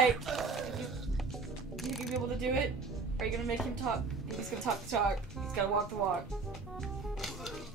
Alright. You, you gonna be able to do it? Are you gonna make him talk? He's gonna talk the talk. He's gotta walk the walk.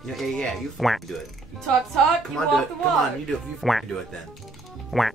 Yeah, yeah, yeah. You fucking do it. You talk talk, Come you on, do walk it. the Come on, you do it. You fucking do it then.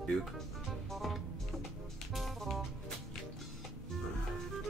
Duke.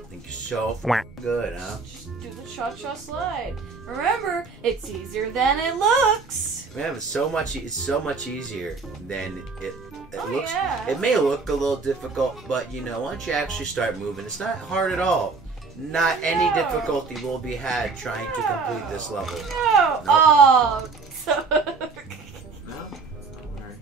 think you're so fucking good, huh? Just do the cha-cha slide. Remember, it's easier than it looks. Man, it's so much. It's so much easier than it. It Oh, looks. yeah. It may look a little difficult, but you know, once you actually start moving, it's not hard at all. Not any difficulty will be had trying to complete this level. No. Nope. Oh. So No. Don't worry.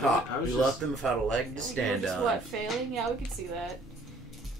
Ha, I was we just- left them without a leg to oh, We're stand just, on. What failing? Yeah, we can see that.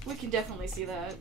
We can definitely see that.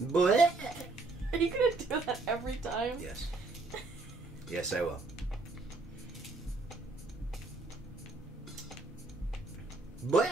But. Are you gonna do that every time? Yes. Yes, I will. Bleh.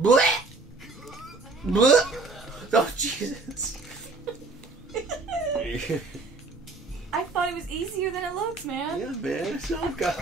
Bleh. Bleh. Oh, Jesus. I thought it was easier than it looks, man. yeah, man. So good.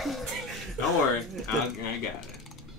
Don't worry. I, I got it.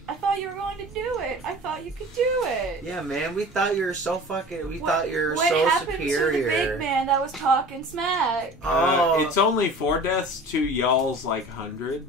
I thought you were going to do it. I thought you could do it. Yeah, man. We thought you were so fucking. We What- thought you were what so happened superior. to the big man that was talking smack? Uh, Oh, it's only four deaths to y'all's like hundred.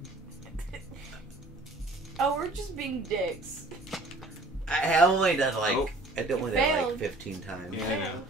Oh, we're just being dicks. I I only done like. Oh. I did only did like 15 times. Yeah, I know.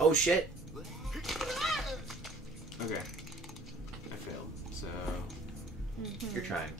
Oh shit. Okay. I failed. So Mhm. You're trying.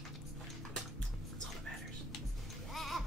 That's all that matters. I'm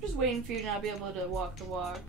Just waiting for you to not be able to walk the walk.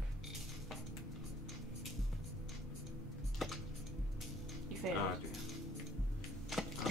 You failed. oh, damn.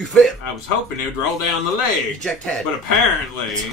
You failed. I was hoping it would roll down the leg, Eject head. but apparently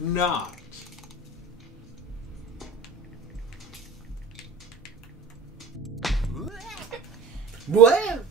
not. What?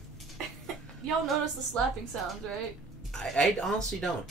Y'all notice the slapping sounds, right? I, I honestly don't.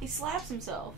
He slaps himself.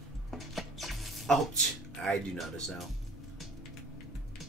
Oh, tch, I do notice now.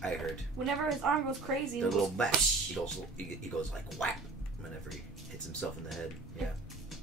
I heard Whenever his arm goes crazy, the little goes, back. He goes. He, he goes like whap whenever he hits himself in the head. Yeah.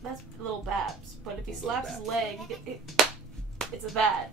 that's little baps. But if he Little slaps his bap. leg, he get, it, it's a bat.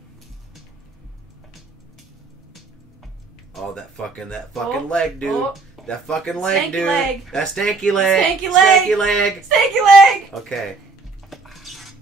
Oh, that fucking that fucking Oh, leg, dude. Oh, That fucking leg, Stanky dude. leg. That stanky leg. Stanky leg. Stanky leg. stanky leg! Okay.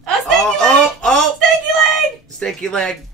A stanky Oh, leg! oh, oh. Stanky leg! Stanky leg.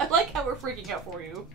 I like how we're freaking out for you.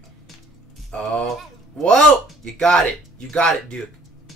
Oh. Whoa! You got it. You got it, Duke.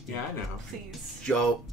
Yeah, I know. Please. Joe.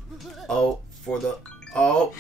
Oh, for the. Oh.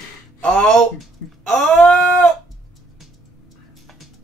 Oh. Oh.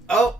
Oh.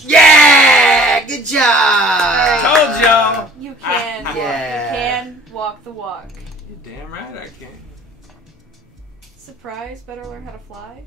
Yeah! Good job! Told y'all. You can. walk- Yeah. You can walk the walk. You're damn right I can. Surprise! Better learn how to fly.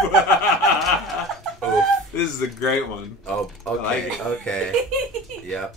Oh. this is a great one. Oh, okay. like it. Okay. Yep.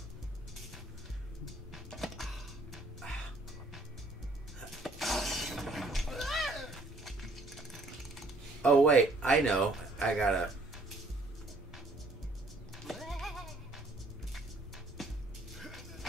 Oh wait, I know. I gotta.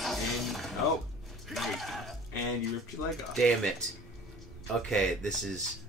And oh, and you ripped your leg off. Damn it. Okay, this is.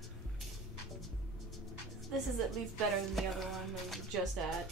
This is at least better than the other one we were just at.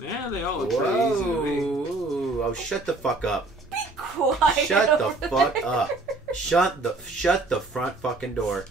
Yeah, they all look pretty easy to me. Whoa! Oh, shut the fuck up! Be quiet. Shut the over fuck there. up! Shut the shut the front fucking door.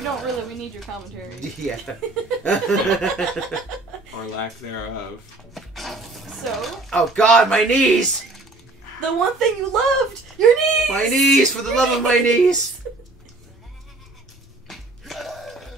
We don't really. We need your commentary. Yeah. Or lack thereof. so, oh God, my knees! the one thing you loved, your knees. My knees! For the love of my knees!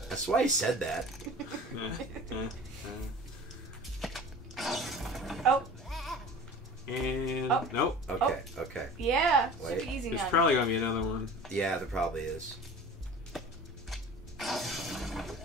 That's why he said that. oh, and Oh. nope. Okay, okay. yeah. Wait. Should be easy There's now. probably gonna be another one. Yeah, there probably is. Oh.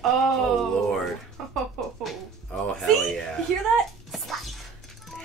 Oh, Lord. Oh. Oh hell See? yeah! You hear that?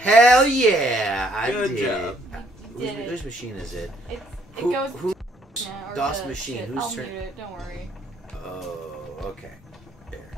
Hell yeah! I Good did. job. Uh, you Whose, did it. whose machine is it? It, it Who, goes. who? Yeah, DOS machine, shit. whose I'll turn- mute it. Don't worry. Oh, okay. There.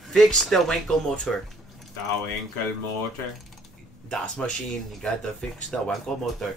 Fix the Winkel motor. Oh, ankle motor. Das machine. You got to fix the Winkel motor.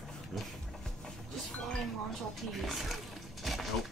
Just fly fucking launch all peas. Nope.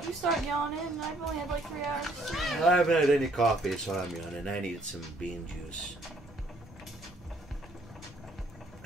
Don't don't you start yawning. I've only had like three hours. I haven't had any coffee, so I'm yawning. I need some bean juice.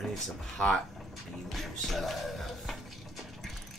I need some hot bean juice.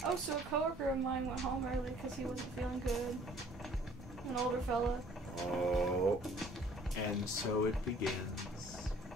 Oh, so a coworker of mine went home early because he wasn't feeling good. An older fella. Oh. And so it begins.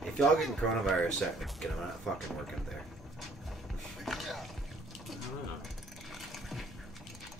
If y'all getting coronavirus, I- I'm not fucking working there. I don't know.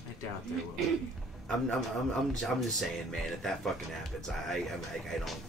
I doubt there will. I'm, I'm, I'm, I'm, just, I'm just saying, man. If that fucking happens, I, I, I'm- I, I don't.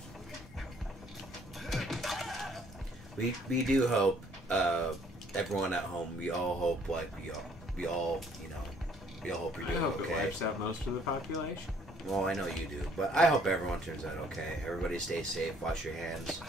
We, we do hope. Uh, everyone at home, we all hope like we all, we all, you know, we all hope you're I doing hope it wipes out most of the population. Well, I know you do, but I hope everyone turns out okay. Everybody stay safe. Wash your hands.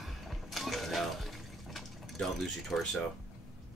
You know, don't lose your torso.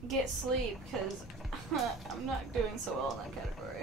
Get sleep because I'm not doing so well in that category.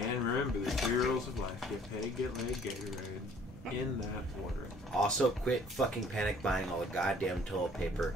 And remember the three rules of life: get paid, get laid, Gatorade. In that order. Also, quit fucking panic buying all the goddamn toilet paper.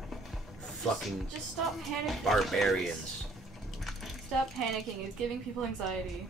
Fucking Just stop panicking. barbarians. Stop panicking. It's giving people anxiety.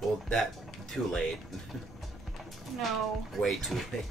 Well, that too late. No. Way too late.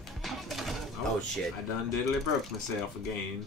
Oh shit. I done diddly broke myself again.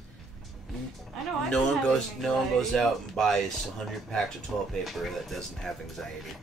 I know. No one goes. having No one goes out and buys 100 packs of toilet paper that doesn't have anxiety.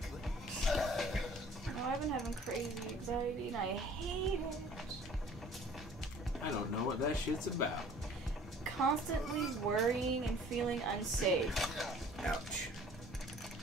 No, I've been having crazy anxiety and I hate it. I don't know what that shit's about. Constantly worrying and feeling unsafe. Ouch.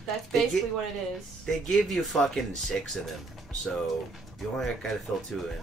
That's basically get- what it is. They give you fucking six of them, so you only gotta fill two in.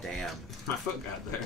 Damn. My foot got there.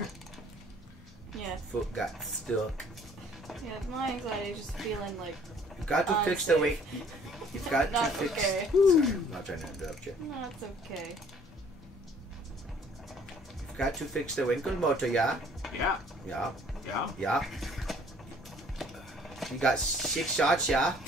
Yeah. Foot got stuck. Yeah. My anxiety is just feeling like. You've got to fix the weight. unsafe. You've got to Not fix. okay. Sorry, I'm not trying to interrupt you. No, it's okay. You've got to fix the winkle motor, yeah? Yeah, Yeah, yeah. yeah. You got six shots, yeah?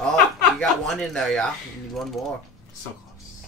Oh, you got one in there, yeah? You need one more. So close.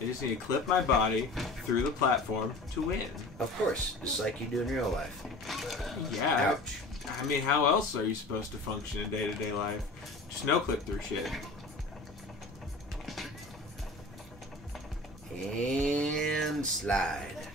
I just need to clip my body through the platform to win. Of course, just like you do in real life. Yeah. Ouch. I mean, how else are you supposed to function in day to day life? Just no clip through shit. And slide.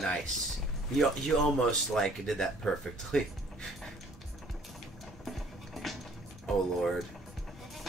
Nice. You you almost like did that perfectly. oh lord.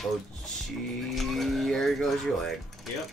Oh gee, there goes your leg. Yep.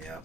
Yeah.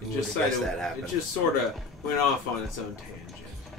It Who just sort of, happened? it just sort of went off on its own tangent.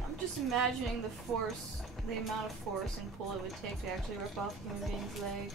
I'm just imagining the force, the amount of force and pull it would take to actually rip off a human being's leg.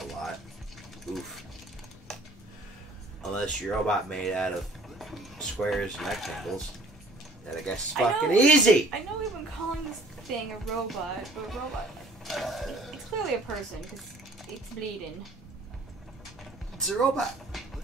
a lot. Oof. Unless you're a robot made out of squares and rectangles. That I guess is I know. fucking easy. I know we've been calling this thing a robot, but a robot. It's clearly a person because it's bleeding. It's a robot.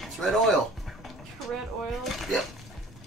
It's red oil. Red oil. Yep.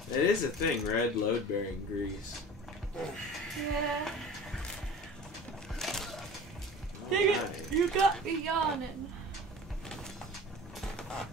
It is a thing, red load bearing grease. Yeah. Dang it! You got me yawning. Uh,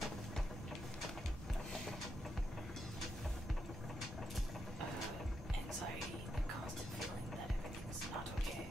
anxiety, constant feeling that everything's not okay,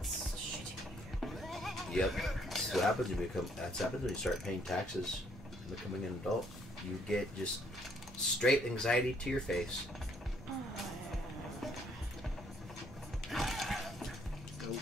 it's shitty. Yep. That's what happens when you become. That's happens when you start paying taxes and becoming an adult. You get just straight anxiety to your face. Nope.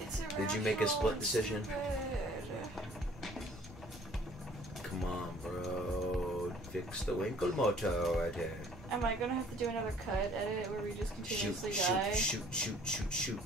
it's Did you make a split decision? Come on, bro. Fix the winkle motor right here. Am I gonna have to do another cut edit where we just continuously shoot, die? shoot, shoot, shoot, shoot. shoot.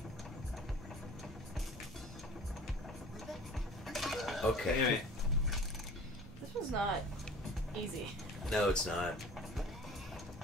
Okay. Damn it. This was not easy. No, it's not.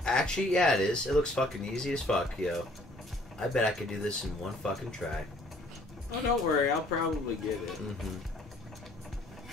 Actually, yeah, it is. It looks fucking easy as fuck, yo. I bet I could do this in one fucking try. Oh, don't worry, I'll probably get it. Mm-hmm.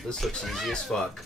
This looks easy as fuck.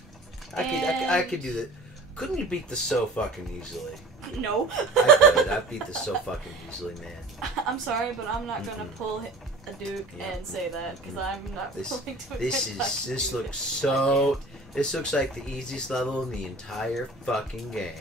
I could, I could, I could do that. Couldn't you beat this so fucking easily? No. I could. I beat this so fucking easily, man. I'm sorry, but I'm not gonna pull a Duke Yeah. and say that because I'm not This- willing to. This is. This do looks it. so. This looks like the easiest level in the entire fucking game.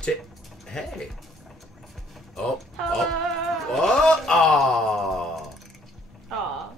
T- hey. Oh. Oh. Ah. Oh. Oh.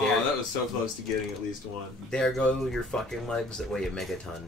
There. Oh, that was so close to getting at least one. There go your fucking legs that weigh a megaton.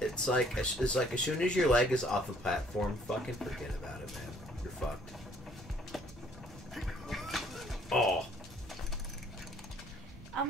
It's like it's like as soon as your leg is off the platform, fucking forget about it, man. You're fucked. Oh,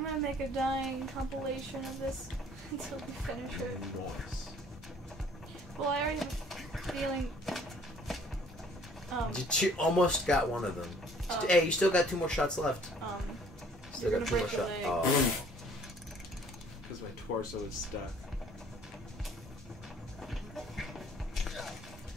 I'm gonna make a dying compilation of this until we finish it. Nice. Well, I already have a feeling. Um, you almost got one of them. um, Hey, you still got two more shots left. um, Still got gonna two more shots. your. Oh. Because my torso is stuck.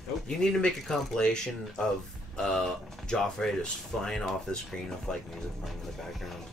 Nope. You need to make a compilation of uh, Joffrey just flying off the screen with like music playing in the background.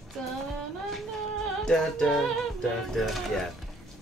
Da da da da. Yeah.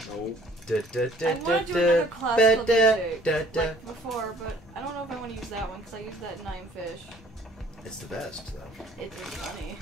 No. Da da da I da want to do da. another classical da, da, music, da, da. like before, but I don't know if I want to use that one because I used that in Nine Fish. It's the best though. It was funny.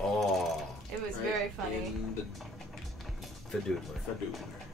Oh, It was Right very funny. In the Fadoodler. Fadoodler. I'll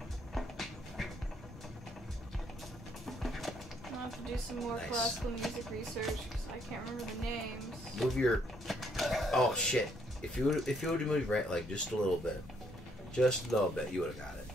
have to do some more Nice. classical music research because I can't remember the names. Move your. Oh shit! If you would, if you would move your right like just a little bit, just a little bit, you would have got it.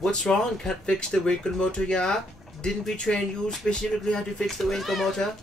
What's wrong? Can't fix the wrinkle motor, yeah? Didn't we train you specifically how to fix the wrinkle motor?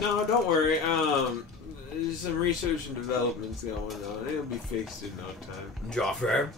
No, don't worry. Um, there's some research and developments going on. It'll be fixed in no time. Joffrey,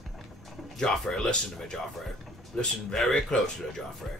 Joffrey, listen to me, Joffrey. Listen very closely, Joffrey.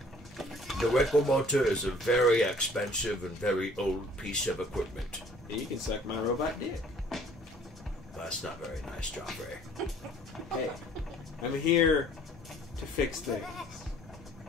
The wrinkle motor is a very expensive and very old piece of equipment. You can suck my robot dick. That's not very nice, Joffrey. Hey, I'm here to fix things,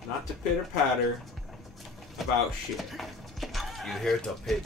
not to pitter patter about shit. You're here to pit.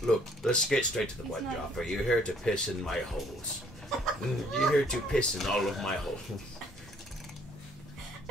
Look, let's get straight to the point, not- Joffrey. You're here to piss in my holes. Mm, You're here to piss in all of my holes.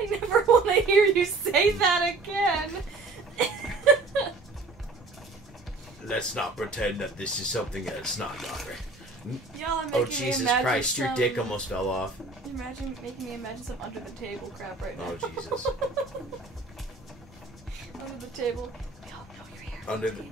I never want to hear you say that again. Let's not pretend that this is something that it's not, Joffrey. Y'all are oh, making Oh, me Jesus imagine Christ, your dick almost fell off. Imagine making me imagine some under the table crap right now. Oh, Jesus. under the table. We all know you're here. Under the-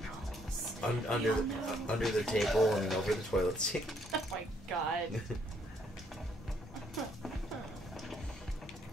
Un- under, all the, know. under the table and over the toilet seat. Oh my god.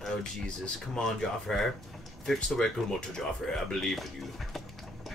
Oh, Jesus. Come on, Joffrey. Fix the wrinkle motor, Joffrey. I believe in you.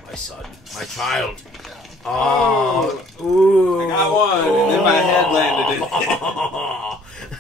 My son. My child. Oh, ooh. I got one, and then my head landed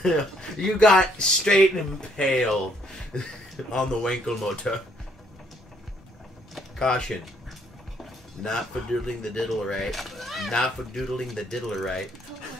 in it. you got straight and pale on the Winkle motor. Caution. Not for doodling the diddle right. Not for doodling the diddler right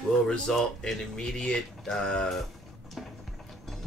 will result in immediate uh,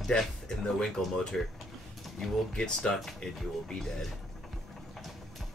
death in the Winkle motor. You will get stuck and you will be dead.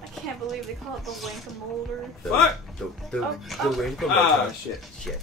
I can't believe they call it the wank molder. The, Fuck! The, the, Oh, the oh. Winkle Ah, motor. shit. Shit.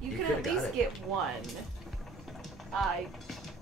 You, You can could've at least get one. I,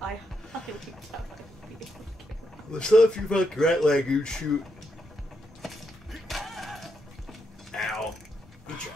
I highly doubt I'd be able to get one. Well, so if you fuck your right leg, you'd shoot. Ow. Good try.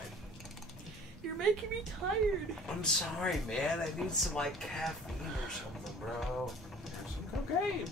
You're making me tired. I'm sorry, man. I need some, like, caffeine or something, bro. Have some cocaine.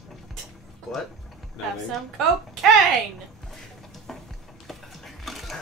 What? Have Nothing. some cocaine. Uh,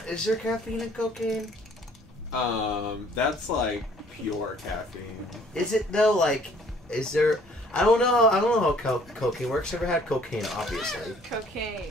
Is there caffeine in cocaine? Um, that's like pure caffeine. Is it, though, like, is there. I don't know. I don't know how co- cocaine works. Never had cocaine, obviously. Cocaine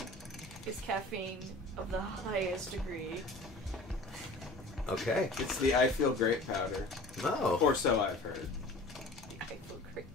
is caffeine of the highest degree. Okay. It's the I feel great powder, No. or so I've heard. I feel great.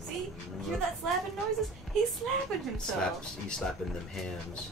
See? Hear that slapping noises? He's slapping himself. Slaps, he's slapping them hams.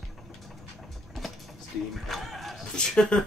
Steam.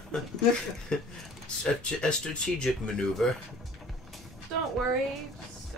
Such a strategic maneuver. Don't worry.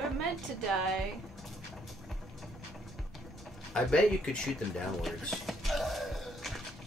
I'm meant to die. I bet you could shoot them downwards.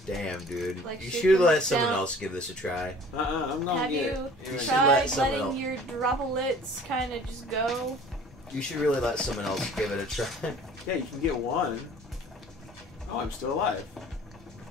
Damn, dude. Like you shoot should them let someone down- else give this a try. Uh-uh, I'm gonna Have get you it. You should tried let someone letting else- your droplets kind of just go? You should really let someone else give it a try. Yeah, you can get one. Oh, I'm still alive.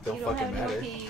Don't you don't fucking have matter. no. You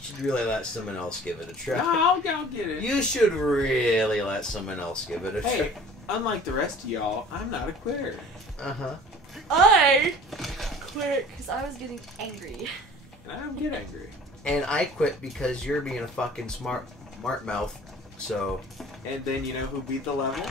should really let someone else give it a try. No, I'll go get it. You should really let someone else give it a Hey, unlike the rest of y'all, I'm not a quitter. Uh huh. I quit because I was getting angry. And I don't get angry. And I quit because you're being a fucking smart, smart mouth. So And then you know who beat the level?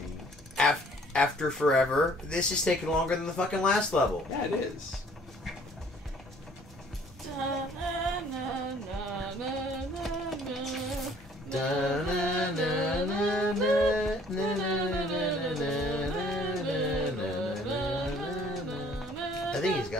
Me. af- after forever, this is taking longer than the fucking last level. Yeah, it is. I think he's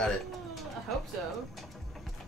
got it. I hope so.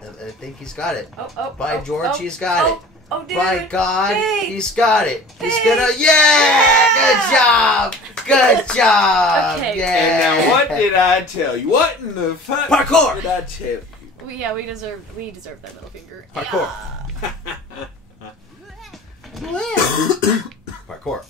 I, I think he's got it. Oh, oh. By oh, George, oh, he's got oh, it. Oh, oh dude. By God, Hey. he's got it. He's Hey. gonna. Yeah! Good job! Good job! Okay. Yeah! And now, what did I tell you? What in the fuck Parkour! did I tell you? We, yeah, we deserve we deserve that middle finger. Parkour. Yeah. Parkour.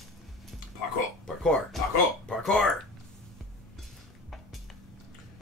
Parkour. Parkour. Parkour. Parkour.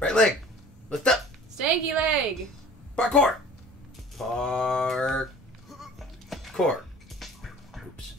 Right leg. Lift leg. Parkour. Parkour. Oops.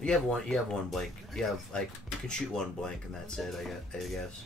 You have one. You have one blank. You have like you can shoot one blank, and that's it. I got. I guess.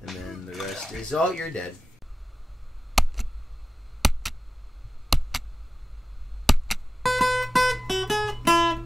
And then the rest is all. You're dead.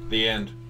The end.